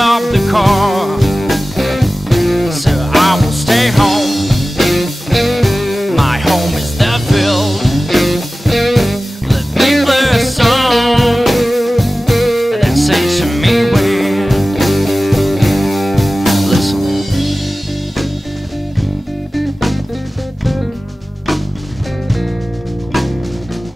Stop. the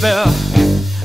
baby.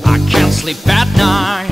I can't sleep at night.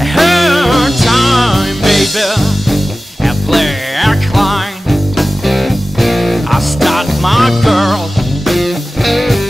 Her time, baby. At Blair Klein. I start my girl.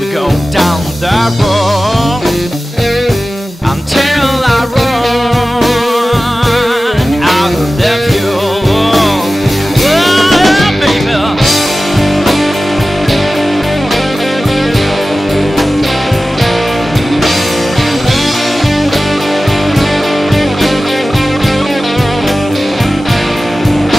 We go down the road.